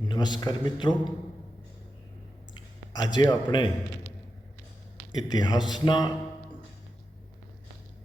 નમસ્કાર મિત્રો. આજે આપણે ઇતિહાસના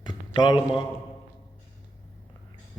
ભૂતકાળમાં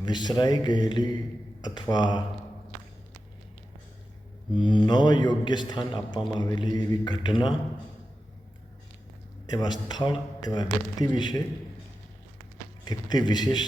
વિસરાઈ ગયેલી અથવા ન યોગ્ય સ્થાન આપવામાં આવેલી એવી ઘટના, એવા સ્થળ, એવા વ્યક્તિ વિશે, વ્યક્તિ વિશેષ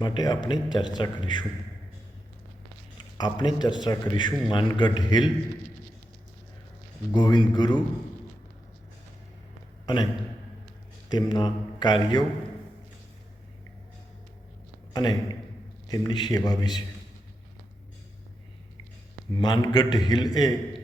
માટે આપણે ચર્ચા કરીશું. આપણે ચર્ચા કરીશું માનગઢ હિલ, ગોવિંદ ગુરુ અને તેમના કાર્યો અને તેમની સેવા વિશે. માનગઢ હિલ એ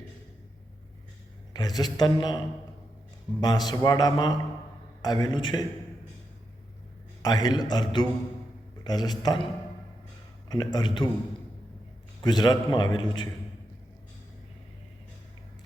રાજસ્થાનના બાંસવાડામાં આવેલું છે. આ હિલ અડધું રાજસ્થાન અને અડધું ગુજરાતમાં આવેલું છે.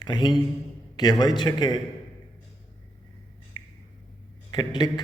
અહીં કહેવાય છે કે કેટલીક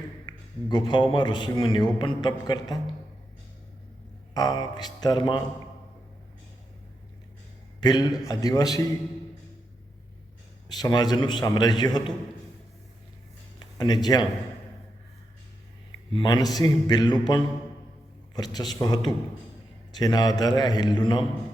ગુફાઓમાં ઋષિમુનિઓ પણ તપ કરતા. આ વિસ્તારમાં ભીલ આદિવાસી સમાજનું સામ્રાજ્ય હતું અને જ્યાં માનસિંહ ભીલનું પણ વર્ચસ્વ હતું. જેના આધારે આ હિલનું નામ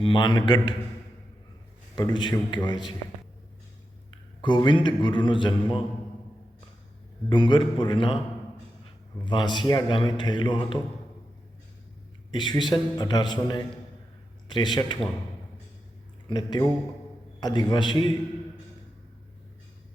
માનગઢ પડ્યું છે એવું કહેવાય છે. ગોવિંદ ગુરુનો જન્મ ડુંગરપુરના વાંસિયા ગામે થયેલો હતો. ઈસવીસન અઢારસો ને ત્રેસઠમાં અને તેઓ આદિવાસી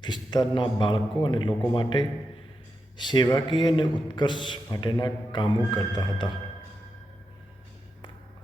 વિસ્તારના બાળકો અને લોકો માટે સેવાકીય અને ઉત્કર્ષ માટેના કામો કરતા હતા.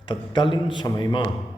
તત્કાલીન સમયમાં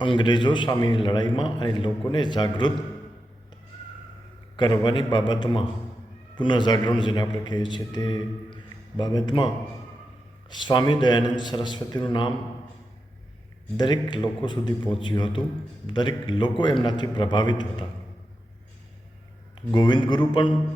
અંગ્રેજો સામેની લડાઈમાં અને લોકોને જાગૃત કરવાની બાબતમાં પુનઃજાગરણ જેને આપણે કહીએ છીએ તે બાબતમાં સ્વામી દયાનંદ સરસ્વતીનું નામ દરેક લોકો સુધી પહોંચ્યું હતું. દરેક લોકો એમનાથી પ્રભાવિત હતા. ગોવિંદ ગુરુ પણ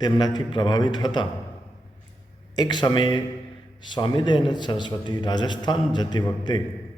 તેમનાથી પ્રભાવિત હતા. એક સમયે સ્વામી દયાનંદ સરસ્વતી રાજસ્થાન જતી વખતે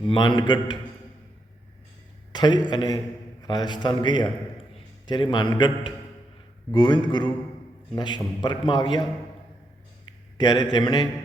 માનગઢ થઈ અને રાજસ્થાન ગયા. ત્યારે માનગઢ ગોવિંદ ગુરુના સંપર્કમાં આવ્યા. ત્યારે તેમણે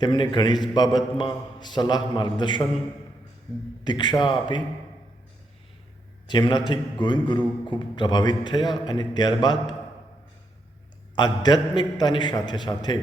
તેમને ઘણી બાબતમાં સલાહ, માર્ગદર્શન, દીક્ષા આપી. જેમનાથી ગોવિંદ ગુરુ ખૂબ પ્રભાવિત થયા અને ત્યારબાદ આધ્યાત્મિકતાની સાથે સાથે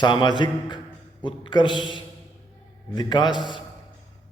સામાજિક ઉત્કર્ષ, વિકાસ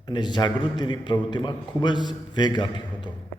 અને જાગૃતિની પ્રવૃત્તિમાં ખૂબ જ વેગ આપ્યો હતો.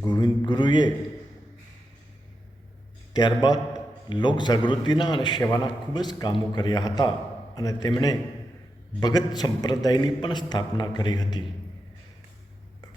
ગોવિંદ ગુરુએ ત્યારબાદ લોક જાગૃતિના અને સેવાના ખૂબ જ કામો કર્યા હતા અને તેમણે ભગત સંપ્રદાયની પણ સ્થાપના કરી હતી.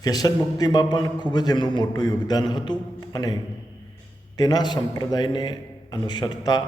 વ્યસન મુક્તિમાં પણ ખૂબ જ એમનું મોટું યોગદાન હતું અને તેના સંપ્રદાયને અનુસરતા,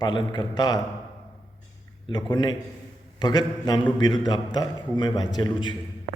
પાલન કરતા લોકોને ભગત નામનું બિરુદ આપતા એવું મેં વાંચેલું છે.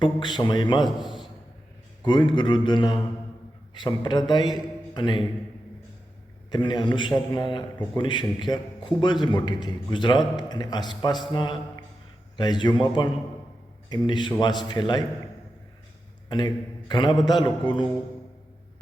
ટૂંક સમયમાં જ ગોવિંદ ગુરુદ્વના સંપ્રદાય અને તેમને અનુસરનાર લોકોની સંખ્યા ખૂબ જ મોટી થઈ. ગુજરાત અને આસપાસના રાજ્યોમાં પણ એમની સુવાસ ફેલાઈ અને ઘણા બધા લોકોનું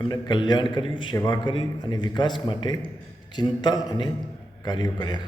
એમણે કલ્યાણ કર્યું, સેવા કરી અને વિકાસ માટે ચિંતા અને કાર્યો કર્યા.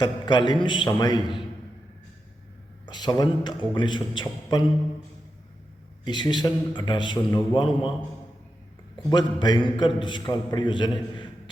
તત્કાલીન સમય સંવંત ઓગણીસો છપ્પન ઈસવીસન અઢારસો નવ્વાણુંમાં ખૂબ જ ભયંકર દુષ્કાળ પડ્યો જેને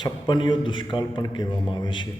છપ્પનીયો દુષ્કાળ પણ કહેવામાં આવે છે.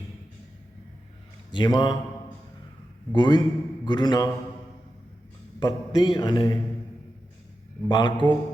જેમાં ગોવિંદ ગુરુના પત્ની અને બાળકો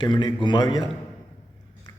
તેમણે ગુમાવ્યા.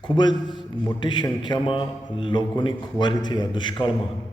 ખૂબ જ મોટી સંખ્યામાં લોકોની ખુવારી આ દુષ્કાળમાં.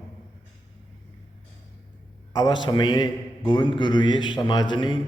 આવા સમયે ગોવિંદ ગુરુએ સમાજની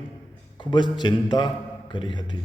ખૂબ જ ચિંતા કરી હતી.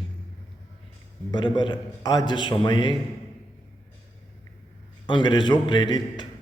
બરાબર આ જ સમયે અંગ્રેજો પ્રેરિત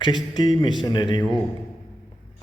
ખ્રિસ્તી મિશનરીઓ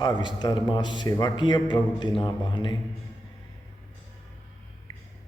આ વિસ્તારમાં સેવાકીય પ્રવૃત્તિના બહાને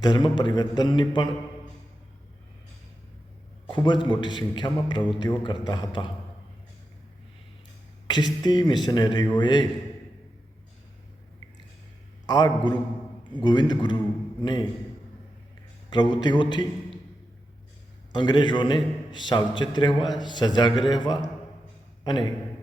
ધર્મ પરિવર્તનની પણ ખૂબ જ મોટી સંખ્યામાં પ્રવૃત્તિઓ કરતા હતા. ખ્રિસ્તી મિશનરીઓએ આ ગુરુ, ગોવિંદ ગુરુને પ્રવૃત્તિઓથી અંગ્રેજોને સાવચેત રહેવા, સજાગ રહેવા અને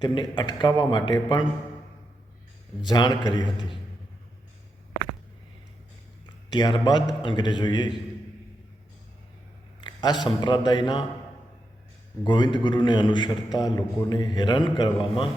તેમને અટકાવવા માટે પણ જાણ કરી હતી. ત્યારબાદ અંગ્રેજોએ આ સંપ્રદાયના ગોવિંદ ગુરુને અનુસરતા લોકોને હેરાન કરવામાં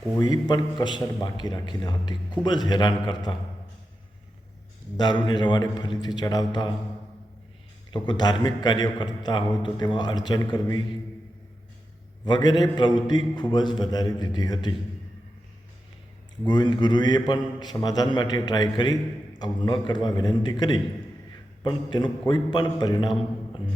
કોઈ પણ કસર બાકી રાખી ન હતી. ખૂબ જ હેરાન કરતા. દારૂને રવાડે ફરીથી ચડાવતા. લોકો ધાર્મિક કાર્યો કરતા હોય તો તેમાં અડચણ કરવી. વગેરે પ્રવૃત્તિ ખૂબ જ વધારી દીધી હતી. ગોવિંદ ગુરુએ પણ સમાધાન માટે ટ્રાય કરી, આવું ન કરવા વિનંતી કરી, પણ તેનું કોઈ પણ પરિણામ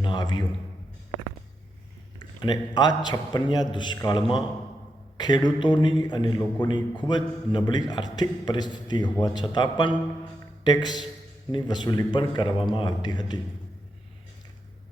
ન આવ્યું. અને આ છપ્પનિયા દુષ્કાળમાં ખેડૂતોની અને લોકોની ખૂબ જ નબળી આર્થિક પરિસ્થિતિ હોવા છતાં પણ ટેક્સની વસૂલી પણ કરવામાં આવતી હતી.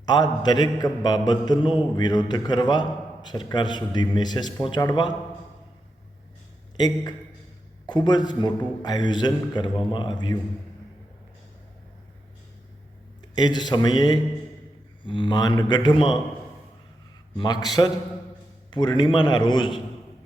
આ દરેક બાબતનો વિરોધ કરવા સરકાર સુધી મેસેજ પહોંચાડવા એક ખૂબ જ મોટું આયોજન કરવામાં આવ્યું. એ જ સમયે માનગઢમાં માક્ષર પૂર્ણિમાના રોજ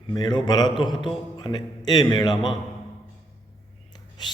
મેળો ભરાતો હતો અને એ મેળામાં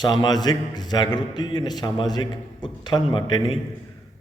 સામાજિક જાગૃતિ અને સામાજિક ઉત્થાન માટેની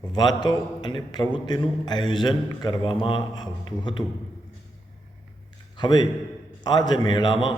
વાતો અને પ્રવૃત્તિનું આયોજન કરવામાં આવતું હતું. હવે આ જ મેળામાં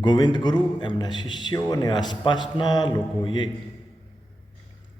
ગોવિંદ ગુરુ એમના શિષ્યો અને આસપાસના લોકોએ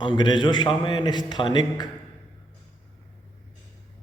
અંગ્રેજો સામે અને સ્થાનિક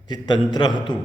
જે તંત્ર હતું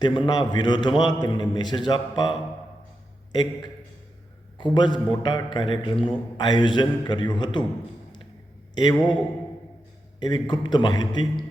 તેમના વિરોધમાં તેમને મેસેજ આપવા એક ખૂબ જ મોટા કાર્યક્રમનું આયોજન કર્યું હતું. એવો એવી ગુપ્ત માહિતી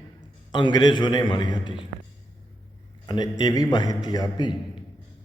અંગ્રેજોને મળી હતી. અને એવી માહિતી આપી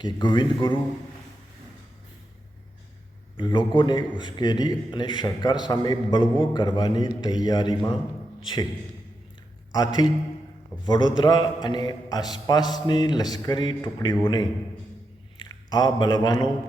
કે ગોવિંદ ગુરુ લોકોને ઉશ્કેરી અને સરકાર સામે બળવો કરવાની તૈયારીમાં છે. આથી વડોદરા અને આસપાસની લશ્કરી ટુકડીઓને આ બળવાનો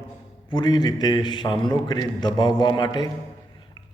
પૂરી રીતે સામનો કરી દબાવવા માટે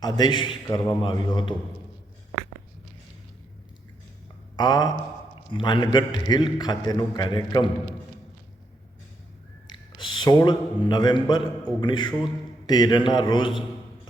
આદેશ કરવામાં આવ્યો હતો. આ માનગઢ હિલ ખાતેનો કાર્યક્રમ સોળ નવેમ્બર ઓગણીસો તેરના રોજ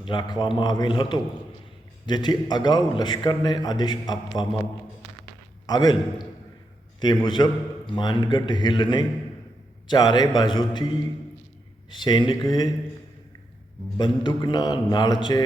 રાખવામાં આવેલ હતો, જેથી અગાઉ લશ્કરને આદેશ આપવામાં આવેલ તે મુજબ માનગઢ હિલને ચારે બાજુથી સૈનિકોએ બંદૂકના નાળચે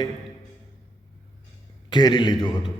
ઘેરી લીધું હતું.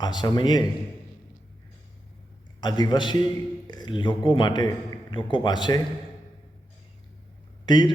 આ સમયે આદિવાસી લોકો માટે, લોકો પાસે તીર,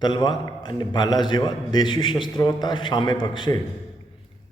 તલવાર અને ભાલા જેવા દેશી શસ્ત્રો હતા. સામે પક્ષે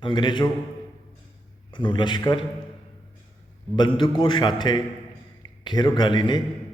અંગ્રેજોનું લશ્કર, બંદૂકો સાથે ઘેરો ઘાલીને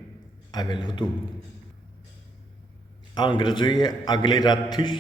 આવેલ હતું. આ અંગ્રેજોએ આગલી રાતથી જ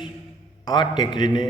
આ ટેકરીને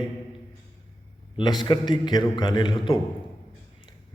લશ્કરથી ઘેરો ઘાલેલ હતો.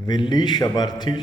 વહેલી સવારથી જ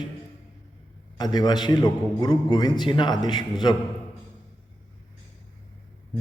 આદિવાસી લોકો ગુરુ ગોવિંદસિંહના આદેશ મુજબ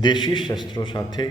દેશી શસ્ત્રો સાથે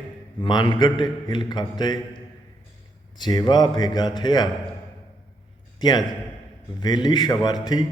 માનગઢ હિલ ખાતે જેવા ભેગા થયા, ત્યાં જ વહેલી સવારથી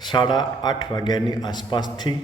સાડા આઠ વાગ્યાની આસપાસથી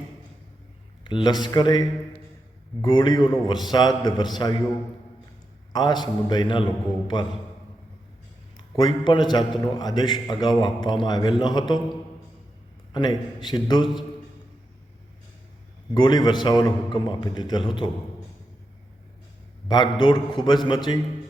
લશ્કરે ગોળીઓનો વરસાદ વરસાવ્યો આ સમુદાયના લોકો ઉપર. કોઈ પણ જાતનો આદેશ અગાઉ આપવામાં આવેલ ન હતો અને સીધો જ ગોળી વરસાવવાનો હુકમ આપી દીધેલ હતો. ભાગદોડ ખૂબ જ મચી.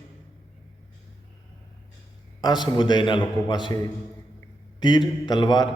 આ સમુદાયના લોકો પાસે તીર, તલવાર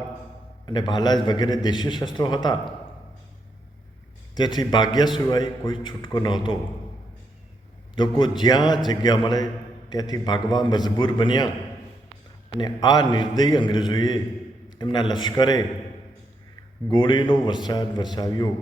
અને ભાલાજ વગેરે દેશી શસ્ત્રો હતા. તેથી ભાગ્ય સિવાય કોઈ છૂટકો નહોતો. લોકો જ્યાં જગ્યા મળે ત્યાંથી ભાગવા મજબૂર બન્યા અને આ નિર્દયી અંગ્રેજોએ એમના લશ્કરે ગોળીનો વરસાદ વરસાવ્યો.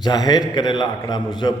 જાહેર કરેલા આંકડા મુજબ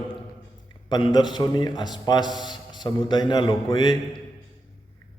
પંદરસોની આસપાસ સમુદાયના લોકોએ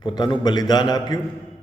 પોતાનું બલિદાન આપ્યું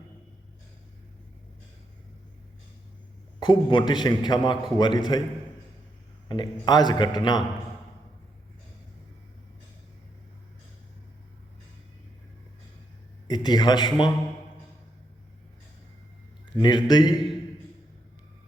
ખૂબ મોટી સંખ્યામાં ખુવારી થઈ અને આ જ ઘટના ઇતિહાસમાં નિર્દયી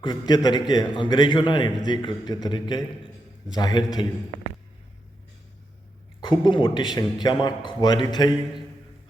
કૃત્ય તરીકે, અંગ્રેજોના નિર્દયી કૃત્ય તરીકે જાહેર થયું. ખૂબ મોટી સંખ્યામાં ખુવારી થઈ,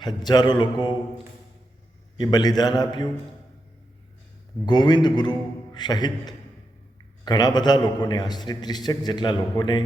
હજારો લોકો એ બલિદાન આપ્યું. ગોવિંદ ગુરુ સહિત ઘણા બધા લોકોને આશરે ત્રીસેક જેટલા લોકોને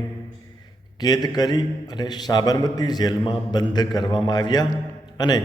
કેદ કરી અને સાબરમતી જેલમાં બંધ કરવામાં આવ્યા અને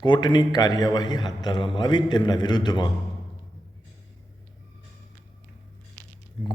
કોર્ટની કાર્યવાહી હાથ ધરવામાં આવી તેમના વિરુદ્ધમાં.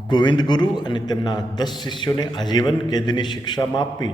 ગોવિંદ ગુરુ અને તેમના દસ શિષ્યોને આજીવન કેદની શિક્ષામાં આપી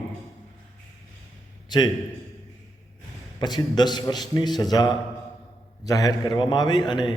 જે પછી દસ વર્ષની સજા જાહેર કરવામાં આવી અને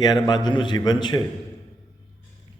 ત્યારબાદનું જીવન છે,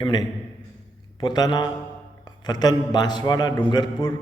એમણે પોતાના વતન બાંસવાડા, ડુંગરપુર,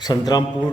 સંતરામપુર,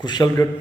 કુશલગઢ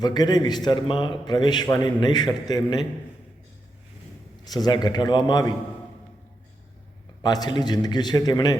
વગેરે વિસ્તારમાં પ્રવેશવાની નહીં શરતે એમને સજા ઘટાડવામાં આવી. પાછલી જિંદગી છે તેમણે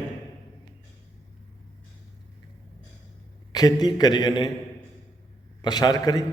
ખેતી કરી અને પસાર કરી.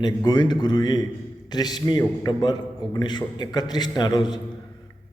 અને ગોવિંદ ગુરુએ ત્રીસમી ઓક્ટોબર ઓગણીસો એકત્રીસના રોજ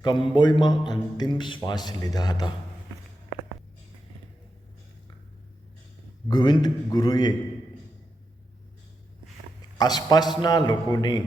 કંબોઈમાં અંતિમ શ્વાસ લીધા હતા. ગોવિંદ ગુરુએ આસપાસના લોકોની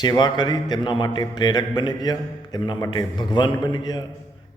સેવા કરી, તેમના માટે પ્રેરક બની ગયા, તેમના માટે ભગવાન બની ગયા,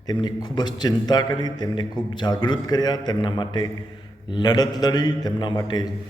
તેમની ખૂબ જ ચિંતા કરી, તેમને ખૂબ જાગૃત કર્યા, તેમના માટે લડત લડી, તેમના માટે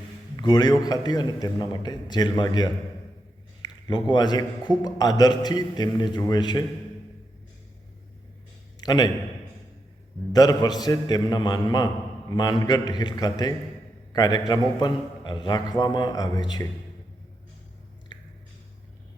ગોળીઓ ખાધી અને તેમના માટે જેલમાં ગયા. લોકો આજે ખૂબ આદરથી તેમને જુએ છે અને દર વર્ષે તેમના માનમાં માનગઢ હિલ ખાતે કાર્યક્રમો પણ રાખવામાં આવે છે.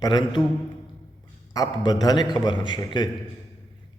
પરંતુ આપ બધાને ખબર હશે કે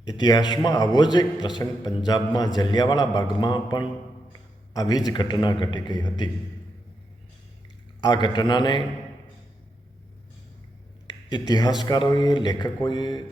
ઇતિહાસમાં આવો જ એક પ્રસંગ પંજાબમાં જલિયાવાળા બાગમાં પણ આવી જ ઘટના ઘટી ગઈ હતી. આ ઘટનાને ઇતિહાસકારોએ, લેખકોએ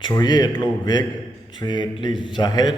જોઈએ એટલો વેગ, જોઈએ એટલી જાહેર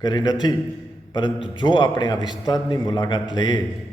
કરી નથી. પરંતુ જો આપણે આ વિસ્તારની મુલાકાત લઈએ,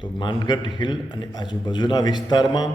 તો માનગઢ હિલ અને આજુબાજુના વિસ્તારમાં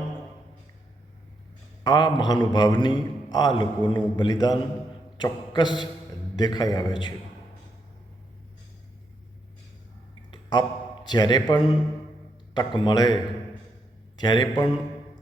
આ મહાનુભાવની, આ લોકોનું બલિદાન ચોક્કસ દેખાઈ આવે છે. આપ જ્યારે પણ તક મળે, ત્યારે પણ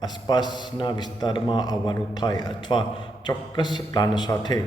આસપાસના વિસ્તારમાં આવવાનું થાય અથવા ચોક્કસ પ્લાન સાથે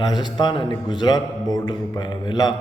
રાજસ્થાન અને ગુજરાત બોર્ડર ઉપર આવેલા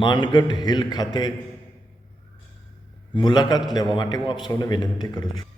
માનગઢ હિલ ખાતે મુલાકાત લેવા માટે હું આપ સૌને વિનંતી કરું છું.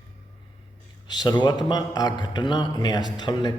શરૂઆતમાં આ ઘટના અને આ સ્થળને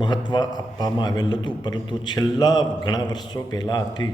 મહત્ત્વ આપવામાં આવેલ હતું, પરંતુ છેલ્લા ઘણા વર્ષો પહેલાંથી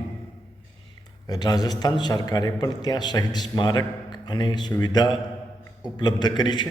રાજસ્થાન સરકારે પણ ત્યાં શહીદ સ્મારક અને સુવિધા ઉપલબ્ધ કરી છે.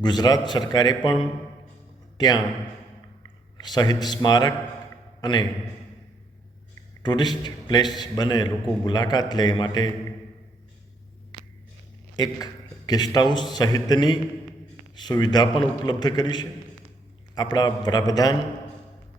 ગુજરાત સરકારે પણ ત્યાં શહીદ સ્મારક અને ટુરિસ્ટ પ્લેસ બને લોકો મુલાકાત લે માટે એક ગેસ્ટ હાઉસ સહિતની સુવિધા પણ ઉપલબ્ધ કરી છે. આપણા વડાપ્રધાન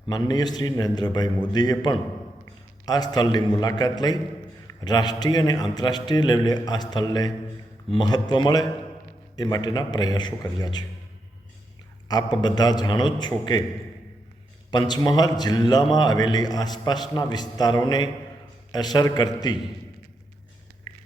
માનનીય શ્રી નરેન્દ્રભાઈ મોદીએ પણ આ સ્થળની મુલાકાત લઈ રાષ્ટ્રીય અને આંતરરાષ્ટ્રીય લેવલે આ સ્થળને મહત્ત્વ મળે એ માટેના પ્રયાસો કર્યા છે. આપ બધા જાણો જ છો કે પંચમહાલ જિલ્લામાં આવેલી આસપાસના વિસ્તારોને અસર કરતી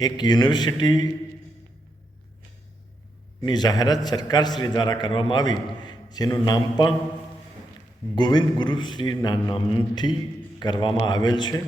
એક યુનિવર્સિટીની જાહેરાત સરકારશ્રી દ્વારા કરવામાં આવી, જેનું નામ પણ ગોવિંદ ગુરુશ્રીના નામથી કરવામાં આવેલ છે.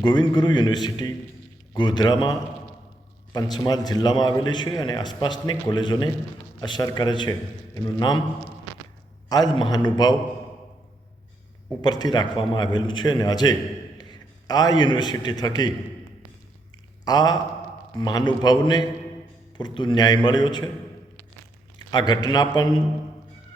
ગોવિંદ ગુરુ યુનિવર્સિટી ગોધરામાં પંચમહાલ જિલ્લામાં આવેલી છે અને આસપાસની કોલેજોને અસર કરે છે. એનું નામ આ જ મહાનુભાવ ઉપરથી રાખવામાં આવેલું છે અને આજે આ યુનિવર્સિટી થકી આ મહાનુભાવને પૂરતું ન્યાય મળ્યો છે. આ ઘટના પણ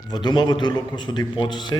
વધુમાં વધુ લોકો સુધી પહોંચશે,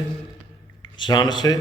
જાણશે,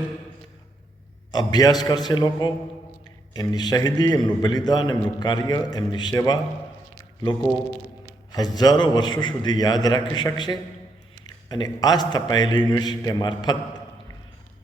અભ્યાસ કરશે લોકો, એમની શહીદી, એમનું બલિદાન, એમનું કાર્ય, એમની સેવા લોકો હજારો વર્ષો સુધી યાદ રાખી શકશે અને આ સ્થપાયેલી યુનિવર્સિટી મારફત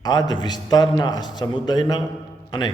આ જ વિસ્તારના આ સમુદાયના અને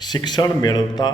શિક્ષણ મેળવતા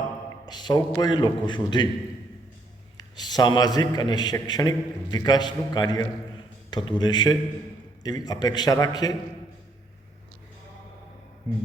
સૌ કોઈ લોકો સુધી સામાજિક અને શૈક્ષણિક વિકાસનું કાર્ય થતું રહેશે એવી અપેક્ષા રાખીએ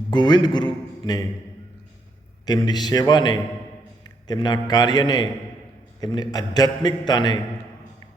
ગોવિંદ ગુરુને તેમની સેવાને તેમના કાર્યને તેમની આધ્યાત્મિકતાને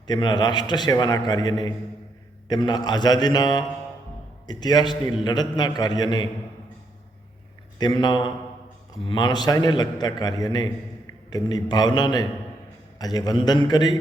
તેમના રાષ્ટ્ર સેવાના કાર્યને તેમના આઝાદીના ઇતિહાસની લડતના કાર્યને તેમના માણસાઈને લગતા કાર્યને તેમની ભાવનાને આજે વંદન કરી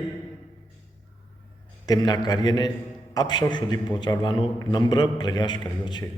તેમના કાર્યને આપ સૌ સુધી પહોંચાડવાનો નમ્ર પ્રયાસ કર્યો છે.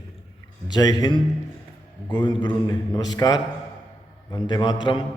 જય હિન્દ, ગોવિંદ ગુરુને નમસ્કાર, વંદે માતરમ.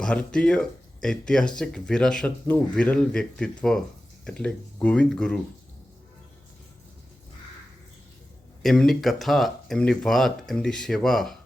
ભારતીય ઐતિહાસિક વિરાસતનું વિરલ વ્યક્તિત્વ એટલે ગોવિંદ ગુરુ. એમની કથા, એમની વાત, એમની સેવા,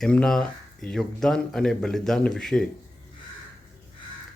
એમના યોગદાન અને બલિદાન વિશે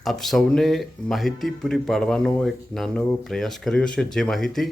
આપ સૌને માહિતી પૂરી પાડવાનો એક નાનો એવો પ્રયાસ કર્યો છે. જે માહિતી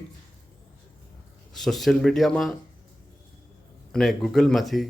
સોશિયલ મીડિયામાં અને ગૂગલમાંથી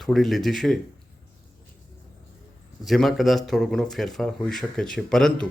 થોડી લીધી છે, જેમાં કદાચ થોડો ઘણો ફેરફાર હોઈ શકે છે. પરંતુ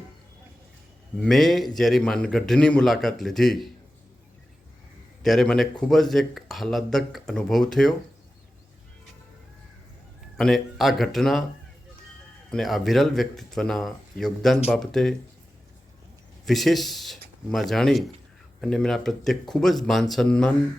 મેં જ્યારે માનગઢની મુલાકાત લીધી, ત્યારે મને ખૂબ જ એક આહલાદક અનુભવ થયો અને આ ઘટના અને આ વિરલ વ્યક્તિત્વના યોગદાન બાબતે વિશેષમાં જાણી અને એમના પ્રત્યે ખૂબ જ માન સન્માન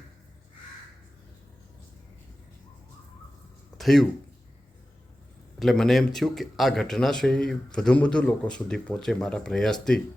થયું. એટલે મને એમ થયું કે આ ઘટના છે એ વધુમાં વધુ લોકો સુધી પહોંચે મારા પ્રયાસથી.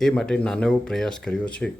એ માટે નાનો એવો પ્રયાસ કર્યો છે.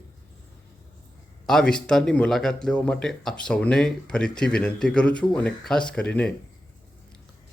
આ વિસ્તારની મુલાકાત લેવા માટે આપ સૌને ફરીથી વિનંતી કરું છું અને ખાસ કરીને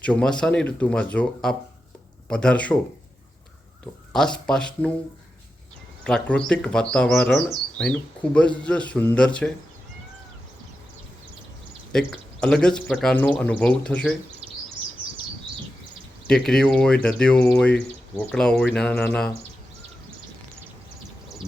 ચોમાસાની ઋતુમાં જો આપ પધારશો, તો આસપાસનું પ્રાકૃતિક વાતાવરણ અહીંનું ખૂબ જ સુંદર છે. એક અલગ જ પ્રકારનો અનુભવ થશે. ટેકરીઓ હોય, નદીઓ હોય વોકળા હોય, નાના નાના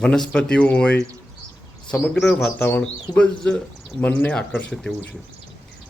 વનસ્પતિઓ હોય, સમગ્ર વાતાવરણ ખૂબ જ મનને આકર્ષે તેવું છે.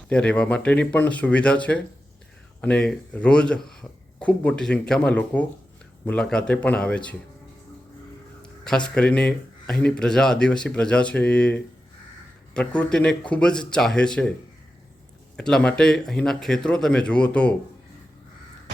ત્યાં રહેવા માટેની પણ સુવિધા છે. અને રોજ ખૂબ મોટી સંખ્યામાં લોકો મુલાકાતે પણ આવે છે. ખાસ કરીને અહીંની પ્રજા, આદિવાસી પ્રજા છે એ પ્રકૃતિને ખૂબ જ ચાહે છે. એટલા માટે અહીંના ખેતરો તમે જુઓ તો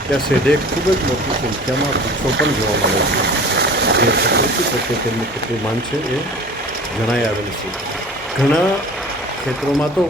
ત્યાં સેઢે ખૂબ જ મોટી સંખ્યામાં વૃક્ષો પણ જોવા મળે છે. જે પ્રકૃતિ પ્રત્યે તેમનું કેટલું માન છે એ જણાઈ આવેલું છે. ઘણા ખેતરોમાં તો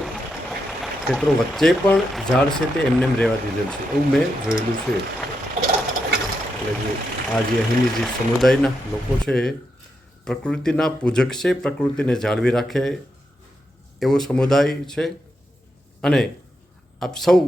ખેતરો વચ્ચે પણ ઝાડ છે તે એમને એમ રહેવા દીધેલ છે. એવું મેં જોયેલું છે. એટલે જે આ જે અહીંની જે સમુદાયના લોકો છે પ્રકૃતિના પૂજક છે, પ્રકૃતિને જાળવી રાખે એવો સમુદાય છે. અને આપ સૌ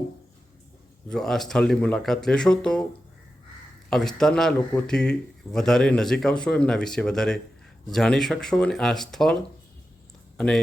જો આ સ્થળની મુલાકાત લેશો તો આ વિસ્તારના લોકોથી વધારે નજીક આવશો, એમના વિશે વધારે જાણી શકશો અને આ સ્થળ અને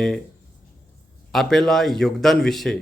આપેલા યોગદાન વિશે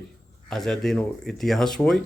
આઝાદીનો ઇતિહાસ હોય,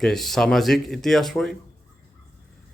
કે સામાજિક ઇતિહાસ હોય,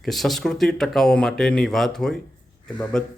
કે સંસ્કૃતિ ટકાવવા માટેની વાત હોય, એ બાબત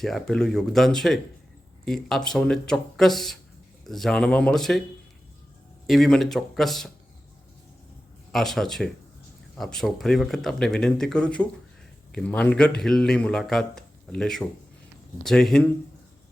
જે આપેલું યોગદાન છે, એ આપ સૌને ચોક્કસ જાણવા મળશે એવી મને ચોક્કસ આશા છે. આપ સૌ ફરી વખત આપણે વિનંતી કરું છું કે માનગઢ હિલની મુલાકાત લેશો. જય હિન્દ,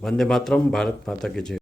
વંદે માતરમ, ભારત માતા કે જય.